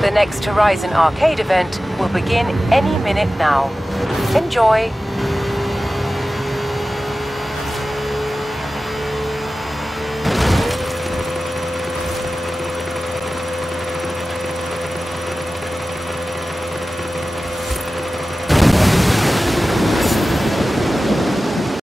The next Horizon Arcade event will begin any minute now. Enjoy!